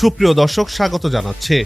সুপ্রিয় দর্শক, স্বাগত জানাচ্ছে।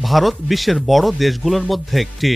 ভারত বিশ্বের বড় দেশগুলোর মধ্যে একটি।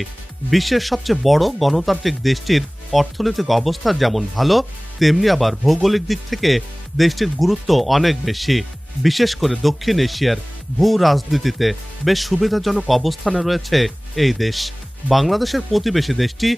বিশ্বের সবচেয়ে বড় গণতান্ত্রিক দেশটির অর্থনৈতিক অবস্থা যেমন ভালো, তেমনি আবার ভৌগোলিক দিক থেকে দেশটির গুরুত্ব অনেক বেশি। বিশেষ করে দক্ষিণ এশিয়ার ভূ রাজনীতিতে বেশ সুবিধাজনক অবস্থানে রয়েছে এই দেশ। বাংলাদেশের প্রতিবেশী দেশটি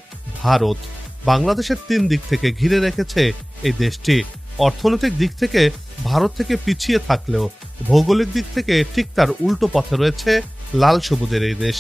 ভারত। বাংলাদেশের তিন দিক থেকে ঘিরে রেখেছে এই দেশটি। অর্থনৈতিক দিক থেকে ভারত থেকে পিছিয়ে থাকলেও ভৌগোলিক দিক থেকে ঠিক তার উল্টো পথে রয়েছে লাল সবুজের এই দেশ।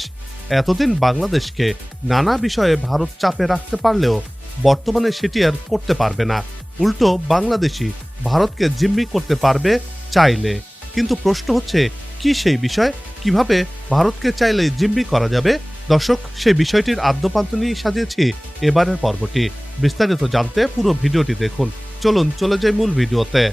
এতদিন বাংলাদেশকে নানা বিষয়ে ভারত চাপে রাখতে পারলেও বর্তমানে সেটি আর করতে পারবে না। উল্টো বাংলাদেশি ভারতকে জিম্মি করতে পারবে চাইলে। কিন্তু প্রশ্ন হচ্ছে, কি সেই বিষয়? কীভাবে ভারতকে চাইলে জিম্মি করা যাবে? দর্শক, সেই বিষয়টির আদ্যপান্ত নিয়ে সাজিয়েছি এবারের পর্বটি। বিস্তারিত জানতে পুরো ভিডিওটি দেখুন। চলুন চলে যাই মূল ভিডিওতে।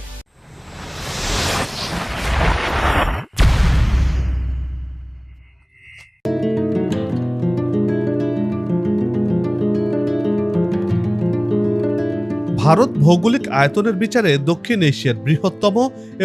ভারত ভৌগোলিক আয়তনের বিচারে দক্ষিণ এশিয়ার বৃহত্তম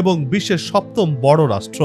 এবং বিশ্বের সপ্তম বড় রাষ্ট্র।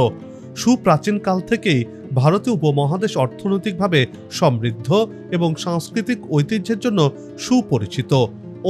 সুপ্রাচীন কাল থেকেই ভারতীয় উপমহাদেশ অর্থনৈতিকভাবে সমৃদ্ধ এবং সাংস্কৃতিক ঐতিহ্যের জন্য সুপরিচিত।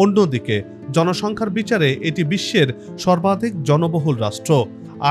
অন্যদিকে, জনসংখ্যার বিচারে এটি বিশ্বের সর্বাধিক জনবহুল রাষ্ট্র।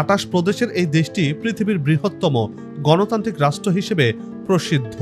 আটাশ প্রদেশের এই দেশটি পৃথিবীর বৃহত্তম গণতান্ত্রিক রাষ্ট্র হিসেবে প্রসিদ্ধ।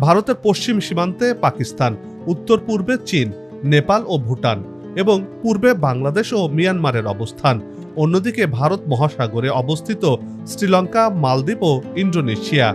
ভারতের পশ্চিম সীমান্তে পাকিস্তান উত্তর পূর্বে চীন, নেপাল ও ভুটান এবং পূর্বে বাংলাদেশ ও মিয়ানমারের অবস্থান। অন্যদিকে, ভারত মহাসাগরে অবস্থিত শ্রীলঙ্কা, মালদ্বীপ ও ইন্দোনেশিয়া।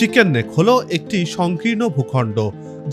চিকেন নেক হল একটি সংকীর্ণ ভূখণ্ড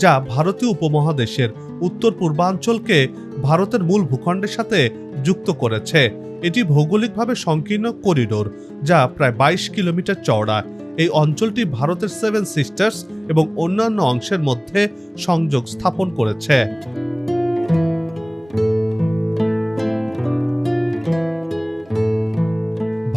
যা ভারতীয় উপমহাদেশের উত্তর পূর্বাঞ্চলকে ভারতের মূল ভূখণ্ডের সাথে যুক্ত করেছে। এটি ভৌগোলিকভাবে সংকীর্ণ করিডোর যা প্রায় বাইশ কিলোমিটার চওড়া। এই অঞ্চলটি ভারতের সেভেন সিস্টার্স এবং অন্যান্য অংশের মধ্যে সংযোগ স্থাপন করেছে।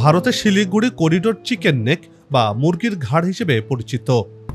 ভারতের শিলিগুড়ি করিডোর চিকেন নেক বা মুরগির ঘাড় হিসেবে পরিচিত।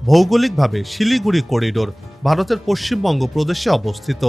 ভৌগোলিকভাবে শিলিগুড়ি করিডোর ভারতের পশ্চিমবঙ্গ প্রদেশে অবস্থিত।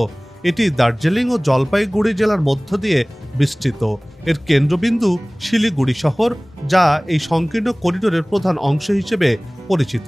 এটি দার্জিলিং ও জলপাইগুড়ি জেলার মধ্য দিয়ে বিস্তৃত। এর কেন্দ্রবিন্দু শিলিগুড়ি শহর, যা এই সংকীর্ণ করিডোরের প্রধান অংশ হিসেবে পরিচিত।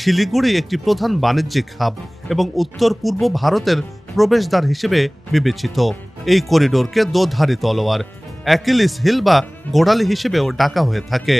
শিলিগুড়ি একটি প্রধান বাণিজ্যিক হাব এবং উত্তর পূর্ব ভারতের প্রবেশদ্বার হিসেবে বিবেচিত। এই করিডোরকে দোধারি তলোয়ার অ্যাকিলিস হিল বা গোড়ালি হিসেবেও ডাকা হয়ে থাকে।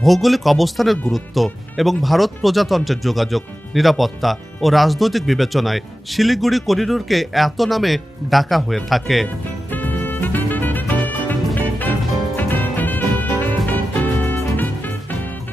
ভৌগোলিক অবস্থানের গুরুত্ব এবং ভারত প্রজাতন্ত্রের যোগাযোগ, নিরাপত্তা ও রাজনৈতিক বিবেচনায় শিলিগুড়ি করিডোরকে এত নামে ডাকা হয়ে থাকে।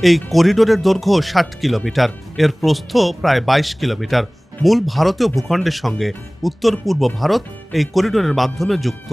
এই করিডোরের দৈর্ঘ্য ষাট কিলোমিটার, এর প্রস্থ প্রায় বাইশ কিলোমিটার। মূল ভারতীয় ভূখণ্ডের সঙ্গে উত্তর পূর্ব ভারত এই করিডোরের মাধ্যমে যুক্ত।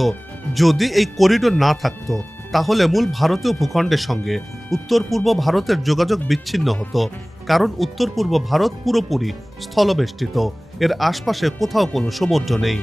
যদি এই করিডোর না থাকতো, তাহলে মূল ভারতীয় ভূখণ্ডের সঙ্গে উত্তর পূর্ব ভারতের যোগাযোগ বিচ্ছিন্ন হতো, কারণ উত্তর পূর্ব ভারত পুরোপুরি স্থলবেষ্টিত। এর আশপাশে কোথাও কোনো সমুদ্র নেই।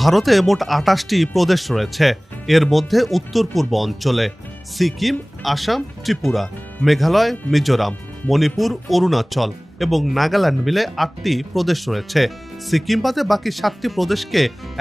ভারতে মোট আটাশটি প্রদেশ রয়েছে। এর মধ্যে উত্তর পূর্ব অঞ্চলে সিকিম, আসাম, ত্রিপুরা, মেঘালয়, মিজোরাম, মণিপুর, অরুণাচল এবং নাগাল্যান্ড মিলে আটটি প্রদেশ রয়েছে। সিকিম বাদে বাকি সাতটি প্রদেশকে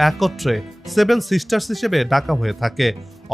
একত্রে সেভেন সিস্টার্স হিসেবে ডাকা হয়ে থাকে।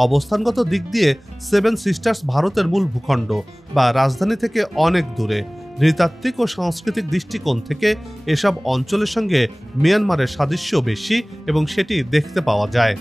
অবস্থানগত দিক দিয়ে সেভেন সিস্টার্স ভারতের মূল ভূখণ্ড বা রাজধানী থেকে অনেক দূরে। নৃতাত্ত্বিক ও সাংস্কৃতিক দৃষ্টিকোণ থেকে এসব অঞ্চলের সঙ্গে মিয়ানমারের সাদৃশ্য বেশি এবং সেটি দেখতে পাওয়া যায়।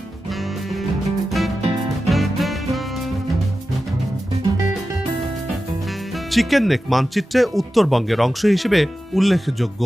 চিকেন নেক মানচিত্রে উত্তরবঙ্গের অংশ হিসেবে উল্লেখযোগ্য।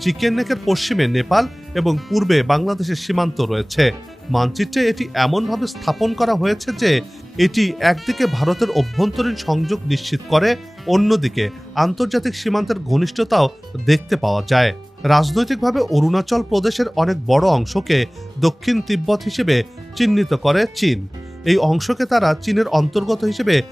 চিকেন নেকের পশ্চিমে নেপাল এবং পূর্বে বাংলাদেশের সীমান্ত রয়েছে। মানচিত্রে এটি এমনভাবে স্থাপন করা হয়েছে যে এটি একদিকে ভারতের অভ্যন্তরীণ সংযোগ নিশ্চিত করে, অন্যদিকে আন্তর্জাতিক সীমান্তের ঘনিষ্ঠতাও দেখতে পাওয়া যায়। রাজনৈতিকভাবে অরুণাচল প্রদেশের অনেক বড় অংশকে দক্ষিণ তিব্বত হিসেবে চিহ্নিত করে চীন। এই অংশকে তারা চীনের অন্তর্গত হিসেবে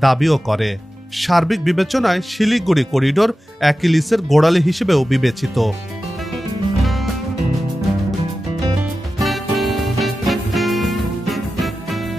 দাবিও করে। সার্বিক বিবেচনায় শিলিগুড়ি করিডোর অ্যাকিলিসের গোড়ালি হিসেবেও বিবেচিত।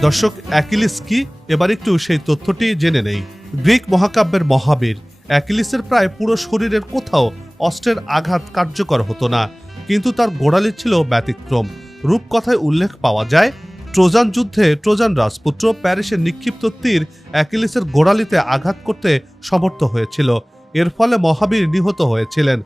দর্শক, অ্যাকিলিস কি? এবার একটু সেই তথ্যটি জেনে নেই। গ্রিক মহাকাব্যের মহাবীর, অ্যাকিলিসের প্রায় পুরো শরীরের কোথাও অস্ত্রের আঘাত কার্যকর হতো না, কিন্তু তার গোড়ালি ছিল ব্যতিক্রম। রূপকথায় উল্লেখ পাওয়া যায় ট্রোজান যুদ্ধে ট্রোজান রাজপুত্র প্যারিসের নিক্ষিপ্ত তীর অ্যাকিলিসের গোড়ালিতে আঘাত করতে সমর্থ হয়েছিল। এর ফলে মহাবীর নিহত হয়েছিলেন।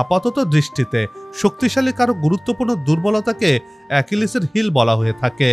আপাতত দৃষ্টিতে শক্তিশালী কারও গুরুত্বপূর্ণ দুর্বলতাকে অ্যাকিলিসের হিল বলা হয়ে থাকে,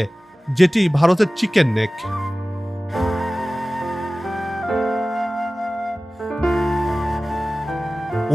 যেটি ভারতের চিকেন নেক।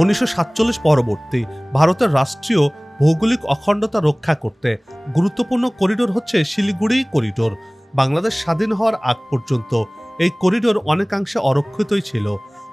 উনিশশো সাতচল্লিশ পরবর্তী ভারতের রাষ্ট্রীয় ভৌগোলিক অখণ্ডতা রক্ষা করতে গুরুত্বপূর্ণ করিডোর হচ্ছে শিলিগুড়ি করিডোর। বাংলাদেশ স্বাধীন হওয়ার আগ পর্যন্ত এই করিডোর অনেকাংশে অরক্ষিতই ছিল।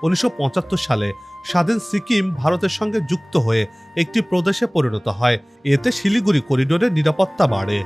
উনিশশো পঁচাত্তর সালে স্বাধীন সিকিম ভারতের সঙ্গে যুক্ত হয়ে একটি প্রদেশে পরিণত হয়। এতে শিলিগুড়ি করিডোরের নিরাপত্তা বাড়ে।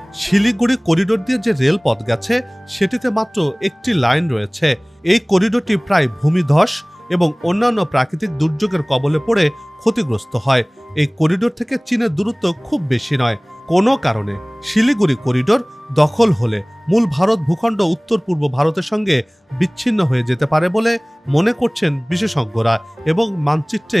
শিলিগুড়ি করিডোর দিয়ে যে রেলপথ গেছে, সেটিতে মাত্র একটি লাইন রয়েছে। এই করিডোরটি প্রায় ভূমিধস এবং অন্যান্য প্রাকৃতিক দুর্যোগের কবলে পড়ে ক্ষতিগ্রস্ত হয়। এই করিডোর থেকে চীনের দূরত্ব খুব বেশি নয়। কোনো কারণে শিলিগুড়ি করিডোর দখল হলে মূল ভারত ভূখণ্ড উত্তর পূর্ব ভারতের সঙ্গে বিচ্ছিন্ন হয়ে যেতে পারে বলে মনে করছেন বিশেষজ্ঞরা এবং মানচিত্রে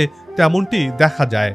তেমনটি দেখা যায়।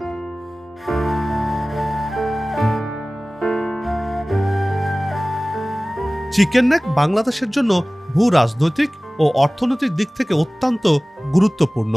চিকেন নেক বাংলাদেশের জন্য ভূ রাজনৈতিক ও অর্থনৈতিক দিক থেকে অত্যন্ত গুরুত্বপূর্ণ।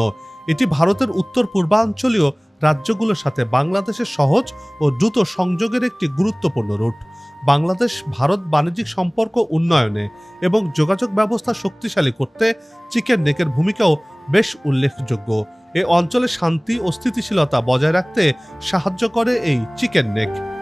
এটি ভারতের উত্তর পূর্বাঞ্চলীয় রাজ্যগুলোর সাথে বাংলাদেশের সহজ ও দ্রুত সংযোগের একটি গুরুত্বপূর্ণ রুট। বাংলাদেশ, ভারত বাণিজ্যিক সম্পর্ক উন্নয়নে এবং যোগাযোগ ব্যবস্থা শক্তিশালী করতে চিকেন নেকের ভূমিকাও বেশ উল্লেখযোগ্য। এ অঞ্চলে শান্তি ও স্থিতিশীলতা বজায় রাখতে সাহায্য করে এই চিকেন নেক।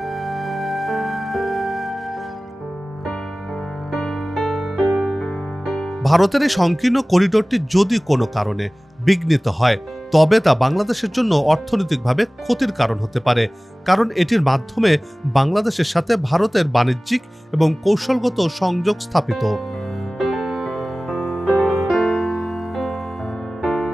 ভারতের এই সংকীর্ণ করিডোরটি যদি কোনো কারণে বিঘ্নিত হয়, তবে তা বাংলাদেশের জন্য অর্থনৈতিকভাবে ক্ষতির কারণ হতে পারে, কারণ এটির মাধ্যমে বাংলাদেশের সাথে ভারতের বাণিজ্যিক এবং কৌশলগত সংযোগ স্থাপিত।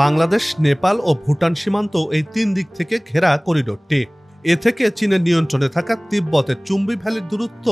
বাংলাদেশ, নেপাল ও ভুটান সীমান্ত এই তিন দিক থেকে ঘেরা করিডোরটি। এ থেকে চীনের নিয়ন্ত্রণে থাকা তিব্বতের চুম্বি ভ্যালির দূরত্ব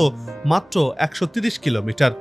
মাত্র একশো কিলোমিটার।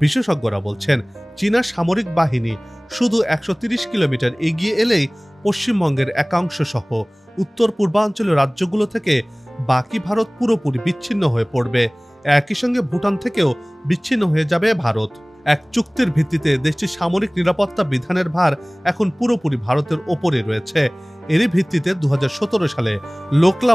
বিশেষজ্ঞরা বলছেন, চীনা সামরিক বাহিনী শুধু একশো কিলোমিটার এগিয়ে এলেই পশ্চিমবঙ্গের একাংশ সহ উত্তর পূর্বাঞ্চলীয় রাজ্যগুলো থেকে বাকি ভারত পুরোপুরি বিচ্ছিন্ন হয়ে পড়বে। একই সঙ্গে ভুটান থেকেও বিচ্ছিন্ন হয়ে যাবে ভারত। এক চুক্তির ভিত্তিতে দেশটির সামরিক নিরাপত্তা বিধানের ভার এখন পুরোপুরি ভারতের ওপরে রয়েছে। এরই ভিত্তিতে দু হাজার সতেরো সালে লোকলা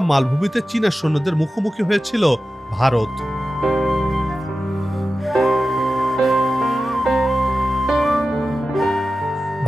মালভূমিতে চীনা সৈন্যদের মুখোমুখি হয়েছিল ভারত।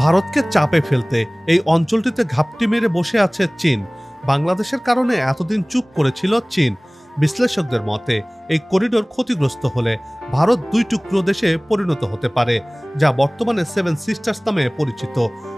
ভারতকে চাপে ফেলতে এই অঞ্চলটিতে ঘাপটি মেরে বসে আছে চীন। বাংলাদেশের কারণে এতদিন চুপ করেছিল চীন। বিশ্লেষকদের মতে, এই করিডোর ক্ষতিগ্রস্ত হলে ভারত দুই টুকরো দেশে পরিণত হতে পারে, যা বর্তমানে সেভেন সিস্টার্স নামে পরিচিত।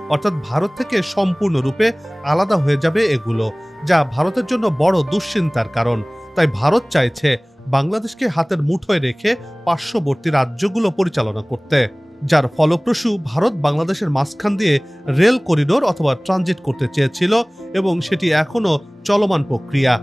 অর্থাৎ ভারত থেকে সম্পূর্ণরূপে আলাদা হয়ে যাবে এগুলো, যা ভারতের জন্য বড় দুশ্চিন্তার কারণ। তাই ভারত চাইছে বাংলাদেশকে হাতের মুঠোয় রেখে পার্শ্ববর্তী রাজ্যগুলো পরিচালনা করতে, যার ফলপ্রসূ ভারত বাংলাদেশের মাঝখান দিয়ে রেল করিডোর অথবা ট্রানজিট করতে চেয়েছিল এবং সেটি এখনও চলমান প্রক্রিয়া।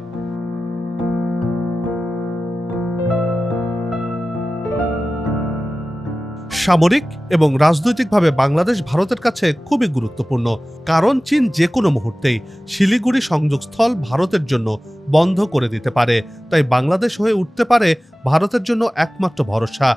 সামরিক এবং রাজনৈতিকভাবে বাংলাদেশ ভারতের কাছে খুবই গুরুত্বপূর্ণ, কারণ চীন যে কোনো মুহূর্তেই শিলিগুড়ি সংযোগস্থল ভারতের জন্য বন্ধ করে দিতে পারে। তাই বাংলাদেশ হয়ে উঠতে পারে ভারতের জন্য একমাত্র ভরসা।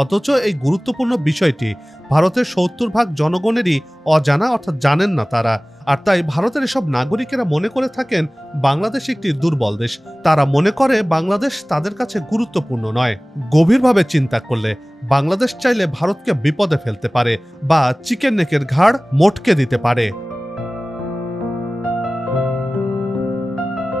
অথচ এই গুরুত্বপূর্ণ বিষয়টি ভারতের সত্তর ভাগ জনগণেরই অজানা, অর্থাৎ জানেন না তারা। আর তাই ভারতের এসব নাগরিকেরা মনে করে থাকেন বাংলাদেশ একটি দুর্বল দেশ। তারা মনে করে বাংলাদেশ তাদের কাছে গুরুত্বপূর্ণ নয়। গভীরভাবে চিন্তা করলে বাংলাদেশ চাইলে ভারতকে বিপদে ফেলতে পারে বা চিকেন নেকের ঘাড় মোটকে দিতে পারে।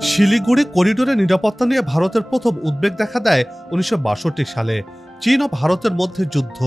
শিলিগুড়ি করিডোরে নিরাপত্তা নিয়ে ভারতের প্রথম উদ্বেগ দেখা দেয় উনিশশো বাষট্টি সালে। চীন ও ভারতের মধ্যে যুদ্ধ।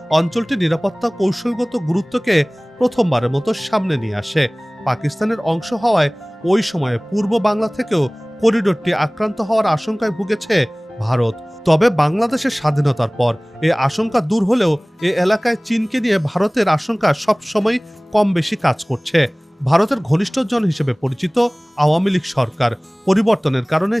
অঞ্চলটির নিরাপত্তা কৌশলগত গুরুত্বকে প্রথমবারের মতো সামনে নিয়ে আসে। পাকিস্তানের অংশ হওয়ায় ওই সময়ে পূর্ব বাংলা থেকেও করিডোরটি আক্রান্ত হওয়ার আশঙ্কায় ভুগেছে ভারত। তবে বাংলাদেশের স্বাধীনতার পর এ আশঙ্কা দূর হলেও এ এলাকায় চীনকে নিয়ে ভারতের আশঙ্কা সবসময় কম বেশি কাজ করছে। ভারতের ঘনিষ্ঠজন হিসেবে পরিচিত আওয়ামী লীগ সরকার। পরিবর্তনের কারণে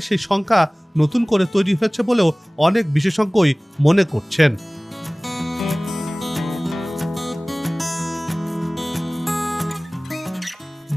সেই সংখ্যা নতুন করে তৈরি হয়েছে বলেও অনেক বিশেষজ্ঞই মনে করছেন।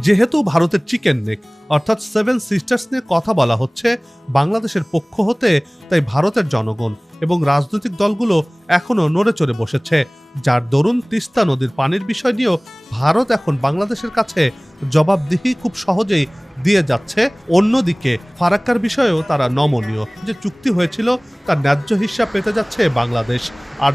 যেহেতু ভারতের চিকেন নেক অর্থাৎ সেভেন সিস্টার্স নিয়ে কথা বলা হচ্ছে, বাংলাদেশের পক্ষ হতে, তাই ভারতের জনগণ এবং রাজনৈতিক দলগুলো এখনও নড়ে চড়ে বসেছে। যার দরুন তিস্তা নদীর পানির বিষয় নিয়েও ভারত এখন বাংলাদেশের কাছে জবাবদিহি খুব সহজেই দিয়ে যাচ্ছে। অন্যদিকে ফারাক্কার বিষয়েও তারা নমনীয়। যে চুক্তি হয়েছিল, তার ন্যায্য হিসাব পেতে যাচ্ছে বাংলাদেশ। আর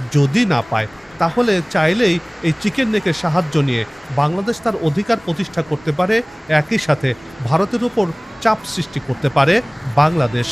যদি না পায় তাহলে চাইলেই এই চিকেন নেকের সাহায্য নিয়ে বাংলাদেশ তার অধিকার প্রতিষ্ঠা করতে পারে, একই সাথে ভারতের উপর চাপ সৃষ্টি করতে পারে বাংলাদেশ।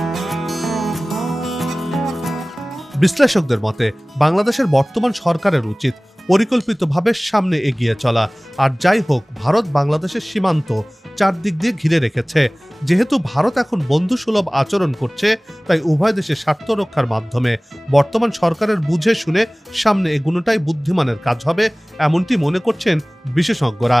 বিশ্লেষকদের মতে, বাংলাদেশের বর্তমান সরকারের উচিত পরিকল্পিতভাবে সামনে এগিয়ে চলা। আর যাই হোক, ভারত বাংলাদেশের সীমান্ত চারদিক দিয়ে ঘিরে রেখেছে। যেহেতু ভারত এখন বন্ধুসুলভ আচরণ করছে, তাই উভয় দেশের স্বার্থ রক্ষার মাধ্যমে বর্তমান সরকারের বুঝে শুনে সামনে এগুনোটাই বুদ্ধিমানের কাজ হবে, এমনটি মনে করছেন বিশেষজ্ঞরা।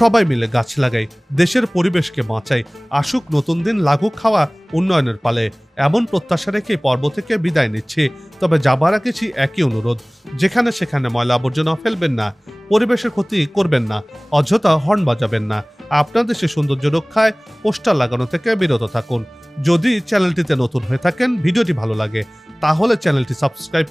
সবাই মিলে গাছ লাগাই, দেশের পরিবেশকে বাঁচাই, আসুক নতুন দিন লাগুক খাওয়া উন্নয়নের পালে। এমন প্রত্যাশা রেখে পর্ব থেকে বিদায় নিচ্ছি। তবে যাবার আগেছি একই অনুরোধ, যেখানে সেখানে ময়লা আবর্জনা ফেলবেন না, পরিবেশের ক্ষতি করবেন না, অযথা হর্ন বাজাবেন না। আপনার দেশের সৌন্দর্য রক্ষায় পোস্টার লাগানো থেকে বিরত থাকুন। যদি চ্যানেলটিতে নতুন হয়ে থাকেন, ভিডিওটি ভালো লাগে, তাহলে চ্যানেলটি সাবস্ক্রাইব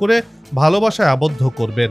করে ভালোবাসায় আবদ্ধ করবেন।